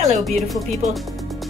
Hello, beautiful people.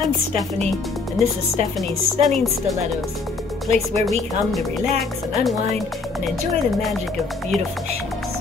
I'm Stephanie, and this is Stephanie's Stunning Stilettos, a place where we come to relax and unwind and enjoy the magic of beautiful shoes.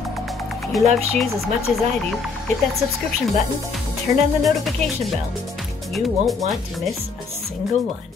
If you love shoes as much as I do, hit that subscription button and turn on the notification bell. You won't want to miss a single one.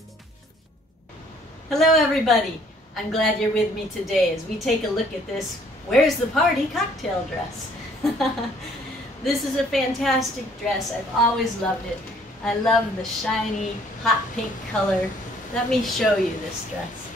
Hello, everybody. I'm glad you're with me today as we take a look at this Where's the Party cocktail dress. this is a fantastic dress. I've always loved it. I love the shiny hot pink color. Let me show you this dress.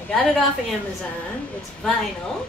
I got it off Amazon. It's vinyl.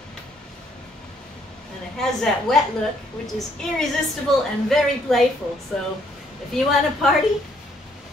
And it has that wet look, which is irresistible and very playful. So if you want a party,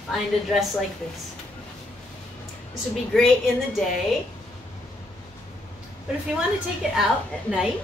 find a dress like this. This would be great in the day. But if you want to take it out at night,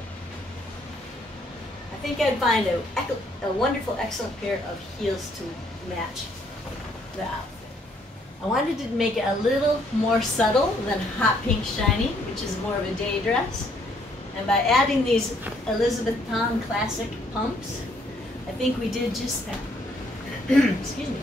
I think I'd find a, a wonderful, excellent pair of heels to match the outfit. I wanted to make it a little more subtle than hot pink shiny, which is more of a day dress. And by adding these Elisabet Tang classic pumps, I think we did just that. Excuse me.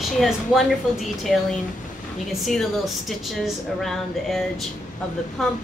She has wonderful detailing. You can see the little stitches around the edge of the pump.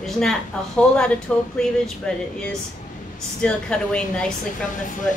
There's not a whole lot of toe cleavage, but it is still cut away nicely from the foot.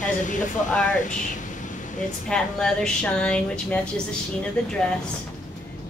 Has a beautiful arch. It's patent leather shine, which matches the sheen of the dress.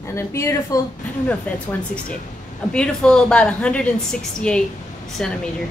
And a beautiful, I don't know if that's 168, a beautiful about 168 centimeter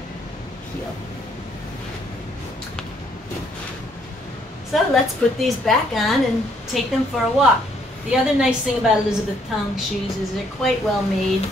heel. So let's put these back on and take them for a walk. The other nice thing about Elisabet Tang shoes is they're quite well made.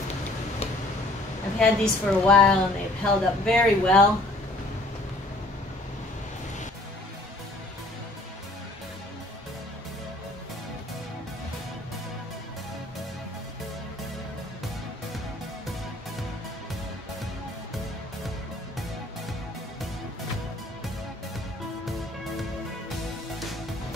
I've had these for a while and they've held up very well.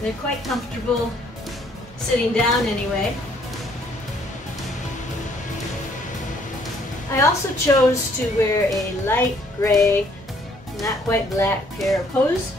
They're quite comfortable sitting down anyway. I also chose to wear a light gray, not quite black pair of hose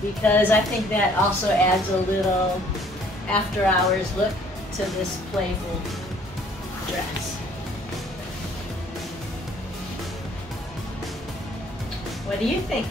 because I think that also adds a little after hours look to this playful dress. What do you think?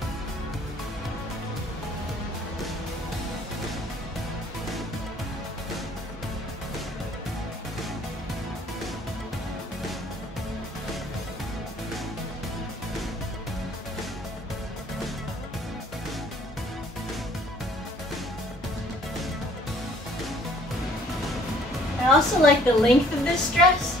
I also like the length of this dress.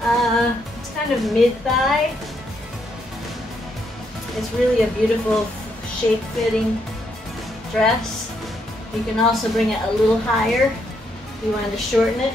Uh, it's kind of mid-thigh. It's really a beautiful shape-fitting dress. You can also bring it a little higher if you want to shorten it.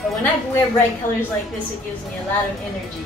But when I wear bright colors like this, it gives me a lot of energy.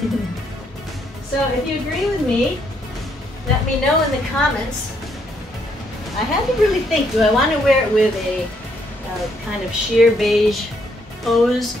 so if you agree with me, let me know in the comments. I had to really think, do I want to wear it with a, kind of sheer beige hose,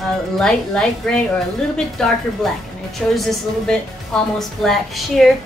a light, light gray, or a little bit darker black? And I chose this little bit almost black sheer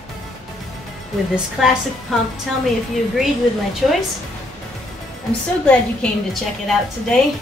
with this classic pump. Tell me if you agreed with my choice. I'm so glad you came to check it out today.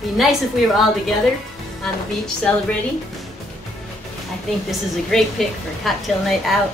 Be nice if we were all together on the beach celebrating. I think this is a great pick for cocktail night out,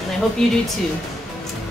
and I hope you do too.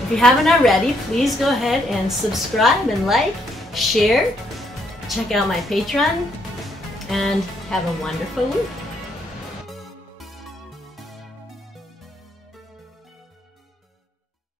If you haven't already, please go ahead and subscribe and like share, check out my Patreon, and have a wonderful week.